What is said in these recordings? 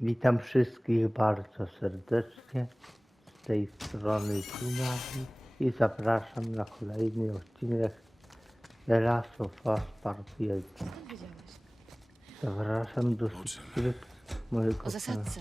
Witam wszystkich bardzo serdecznie z tej strony Tunami i zapraszam na kolejny odcinek The Last of Us Part 1. Skąd wiedziałeś? Zapraszam do subskrypcji mojego O kanału. zasadce.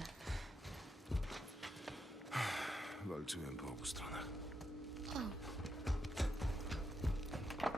Walczyłem po obu stronach.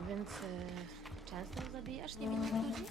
Więc y, często zabijasz niewinnych ludzi?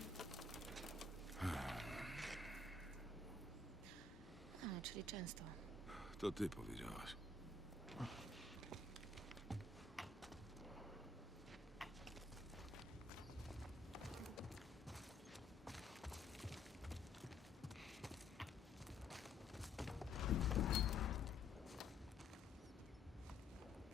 A, czyli często. To ty powiedziałaś.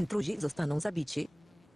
Intruzi zostaną zabici.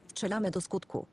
Strzelamy do skutku.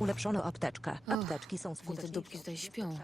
Ulepszono apteczkę. Apteczki są skuteczniejsze. dupki tutaj śpią.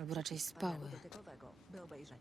Albo raczej spały. dotykowego, by obejrzeć.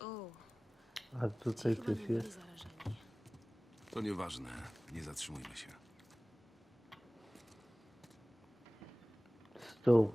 O, A tutaj byli jest. To nieważne. Nie zatrzymujmy się. Stół.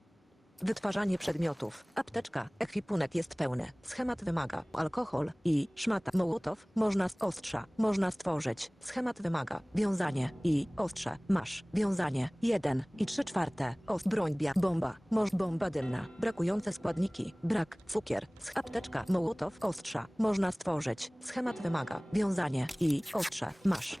Wytwarzanie przedmiotów. Apteczka. Ekwipunek jest pełny. Schemat wymaga alkohol i szmata. Mołotow. Można z ostrza. Można stworzyć. Schemat wymaga wiązanie i ostrze. Masz. Wiązanie. 1 i 3 czwarte. Ost broń bia. Bomba. Moż bomba dymna. Brakujące składniki. Brak. Cukier. Sch apteczka. Mołotow. Ostrza. Można stworzyć. Schemat wymaga wiązanie i ostrze. Masz.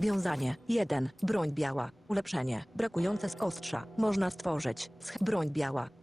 Wiązanie. 1. Broń biała. Ulepszenie. Brakujące z ostrza. Można stworzyć. Sch broń biała.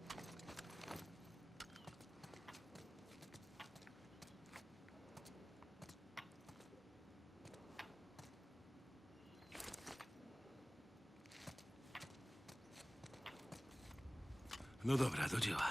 No dobra, do dzieła.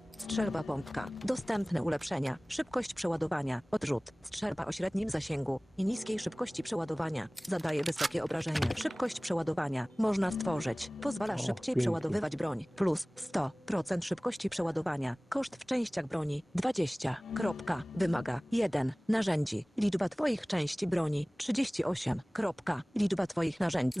Strzelba pompka. Dostępne ulepszenia. Szybkość przeładowania. Odrzut. Strzelba o średnim zasięgu i niskiej szybkości przeładowania. Zadaje wysokie obrażenia. Szybkość przeładowania. Można stworzyć. Pozwala O, szybciej pięknie. przeładowywać broń. Plus 100% szybkości przeładowania. Koszt w częściach broni 20. Kropka. Wymaga 1. Narzędzi. Liczba Twoich części broni 38. Kropka. Liczba Twoich narzędzi.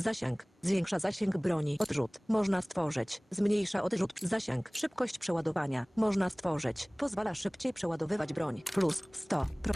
Zasięg. Zwiększa zasięg broni. Odrzut. Można stworzyć. Zmniejsza odrzut. Zasięg. Szybkość przeładowania. Można stworzyć. Pozwala szybciej przeładowywać broń. Plus 100. Pro...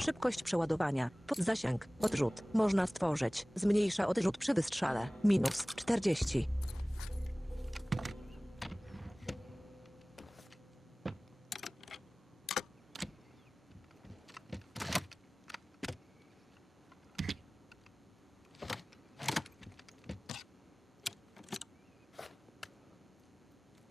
Szybkość przeładowania. Pod zasięg. Odrzut. Można stworzyć. Zmniejsza odrzut przy wystrzale. Minus 40.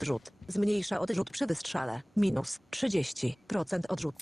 Odrzut. Zmniejsza odrzut przy wystrzale. Minus 30% odrzut.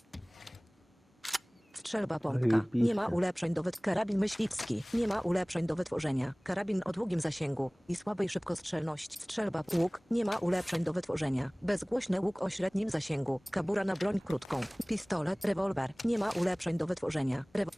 Strzelba pompka. Nie ma ulepszeń do wyt... Karabin myśliwski. Nie ma ulepszeń do wytworzenia. Karabin o długim zasięgu i słabej szybkostrzelności. Strzelba łuk. Nie ma ulepszeń do wytworzenia. Bezgłośny łuk o średnim zasięgu. Kabura na broń krótką. Pistolet, rewolwer. Nie ma ulepszeń do wytworzenia. Rewo...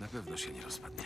Na pewno się nie rozpadnie.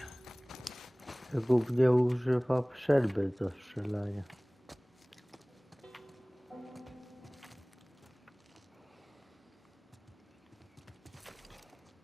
Głównie używa przerwy do strzelania.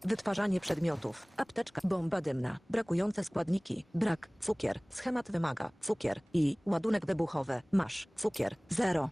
Wytwarzanie przedmiotów. Apteczka. Bomba dymna. Brakujące składniki. Brak. Cukier. Schemat wymaga. Cukier. I ładunek wybuchowy. Masz. Cukier. Zero.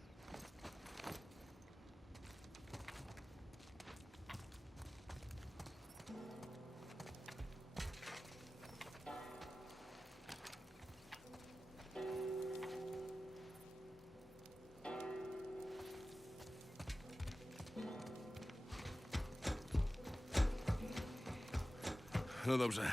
No dobrze.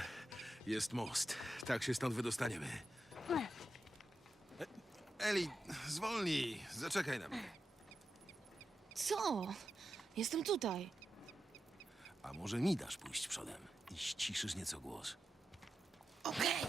Jest most. Tak się stąd wydostaniemy. Eli, zwolnij. Zaczekaj na mnie. Co? Jestem tutaj. A może mi dasz pójść przodem i ściszysz nieco głos? Okej.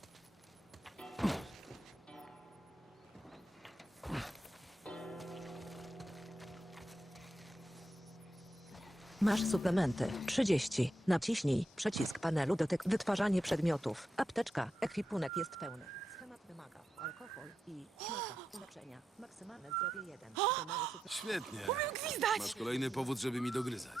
Masz suplementy. 30. Naciśnij przycisk panelu dotyk wytwarzanie przedmiotów. Apteczka. Ekwipunek jest pełny. Schemat wymaga alkohol i śmieta. Leczenia. Maksymalne zdrowie 1. Świetnie. Gwizdać! Masz kolejny powód, żeby mi dogryzać.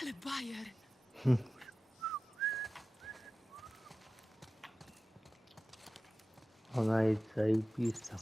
Ale bajer. Ona jest zajebista.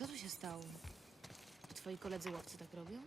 Co tu się stało? Twoi koledzy łowcy tak robią?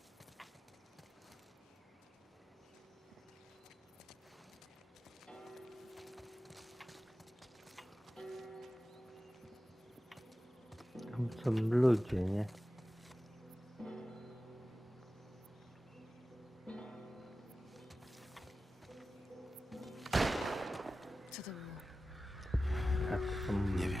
Nie wiem.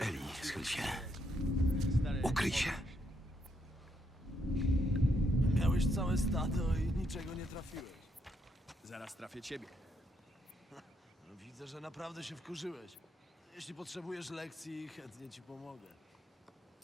Eli, schyl się. Ukryj się. Miałeś całe stado i niczego nie trafiłeś. Zaraz trafię ciebie. No, widzę, że naprawdę się wkurzyłeś. Jeśli potrzebujesz lekcji, chętnie ci pomogę.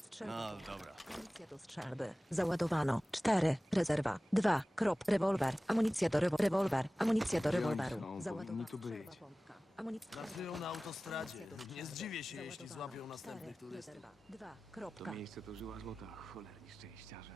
Strzelby. No dobra. Amunicja do strzelby. Załadowano. 4. Rezerwa. 2. Krop. Rewolwer. Amunicja do rewo- rewolwer. Amunicja do rewolweru. są? Załadowano. Powinni tu być. Strzelba. Amunicja. Pracują na autostradzie. Nie zdziwię się, jeśli złapią następnych turystów. 2. To Kropka. miejsce to żyła złota. Cholerni szczęściarze.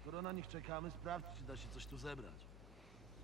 Skoro na nich czekamy, sprawdź, czy da się coś tu zebrać.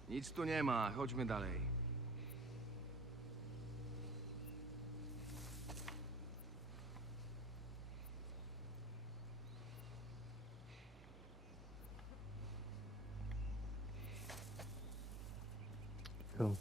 Nic tu nie ma, chodźmy dalej. tu.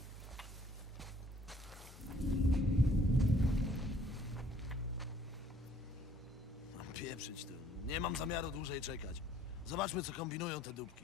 Mam pieprzyć to. Nie mam zamiaru dłużej czekać. Zobaczmy, co kombinują te dupki.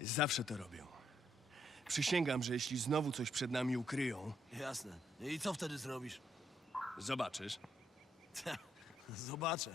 Zawsze to robią. Przysięgam, że jeśli znowu coś przed nami ukryją, Jasne. I co wtedy zrobisz? zobaczysz. Zobaczę.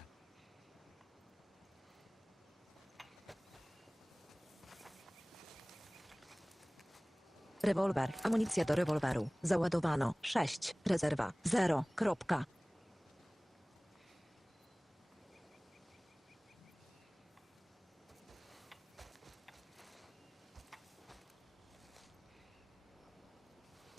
Rewolwer. Amunicja do rewolweru. Załadowano. 6. Rezerwa. 0. Kropka.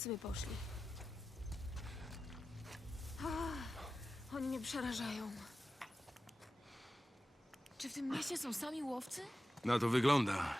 Sobie poszli. Oni mnie przerażają. Czy w tym mieście są sami łowcy? Na to wygląda.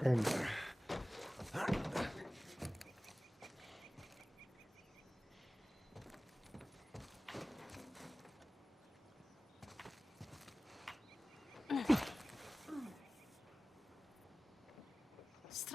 Ten.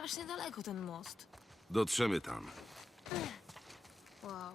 Strasznie daleko ten most. Dotrzemy tam. Wow.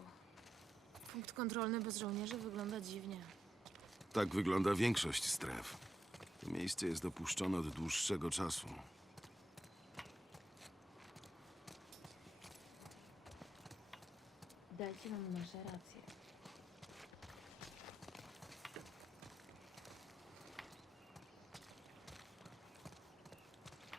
Punkt kontrolny bez żołnierzy wygląda dziwnie. Tak wygląda większość stref. To miejsce jest dopuszczone od dłuższego czasu. Dajcie nam nasze racje.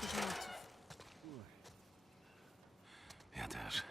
Słyszę łowców. Ja też.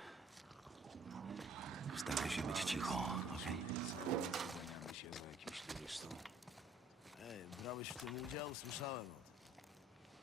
Staraj się być cicho, okej? Kłaniamy się za jakimś turystą. Ej, brałeś w tym udział? Słyszałem o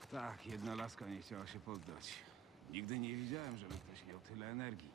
tym. Tak, jedna laska nie chciała się poddać. Nigdy nie widziałem, żeby ktoś miał tyle energii.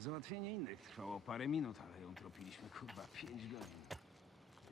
Załatwienie innych trwało parę minut, ale ją tropiliśmy kurwa pięć godzin.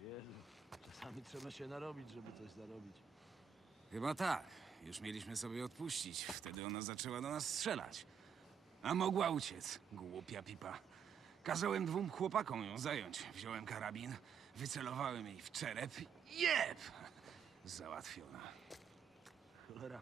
Jezu, czasami trzeba się narobić, żeby coś zarobić. Chyba tak. Już mieliśmy sobie odpuścić. Wtedy ona zaczęła do nas strzelać. A mogła uciec, głupia pipa. Kazałem dwóm chłopakom ją zająć. Wziąłem karabin, wycelowałem jej w czerep. Jeb! Załatwiona. Cholera,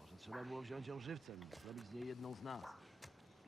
może trzeba było wziąć ją żywcem, zrobić z niej jedną z nas.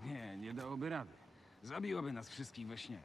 Nie, nie dałoby rady. Zabiłoby nas wszystkich we śnie.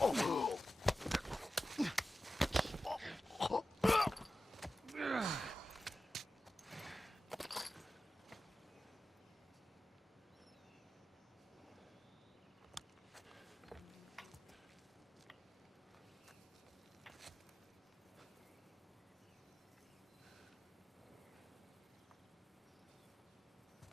Oh!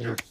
Evet,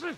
Good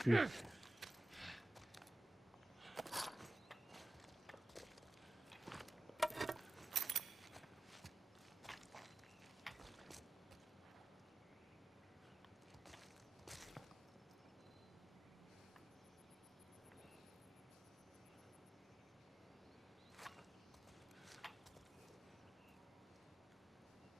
grief.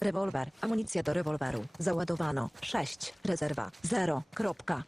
Rewolwer. Amunicja do rewolweru. Załadowano. 6. Rezerwa. 0. Kropka.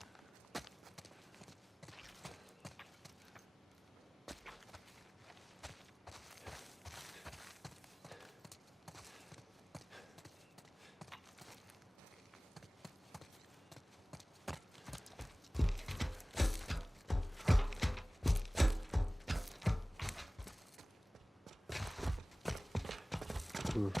Kurwa.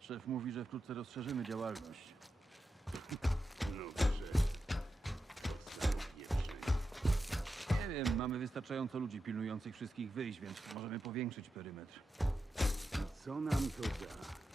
Szef mówi, że wkrótce rozszerzymy działalność. Nie wiem, mamy wystarczająco ludzi pilnujących wszystkich wyjść, więc możemy powiększyć perymetr. Co nam to da?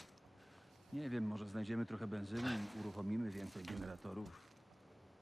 Nie wiem, może znajdziemy trochę benzyny i uruchomimy więcej generatorów.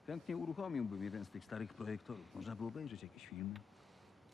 Chętnie uruchomiłbym jeden z tych starych projektorów. Można by obejrzeć jakieś filmy.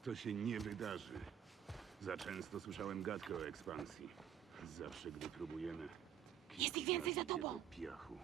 To się nie wydarzy. Za często słyszałem gadkę o ekspansji. Zawsze, gdy próbujemy... Jest ich więcej za tobą. Piachu.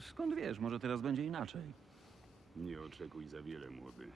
Skąd wiesz, może teraz będzie inaczej? Nie oczekuj za wiele, młody.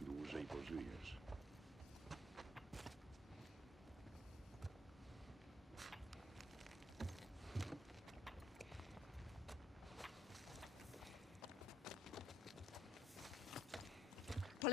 Dłużej pożyjesz.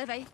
Lewej.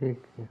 Pięknie.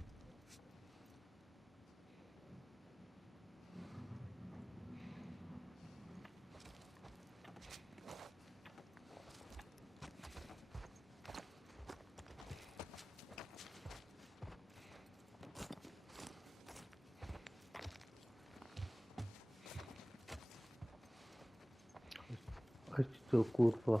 Chodź tu, kurwa.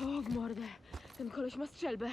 O, w mordę. Ten koleś ma strzelbę.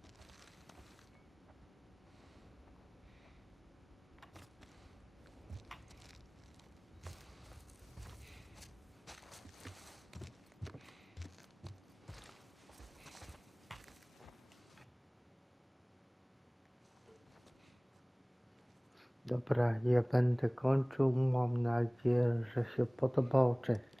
Dobra, ja będę kończył. Mam nadzieję, że się podobało. Cześć.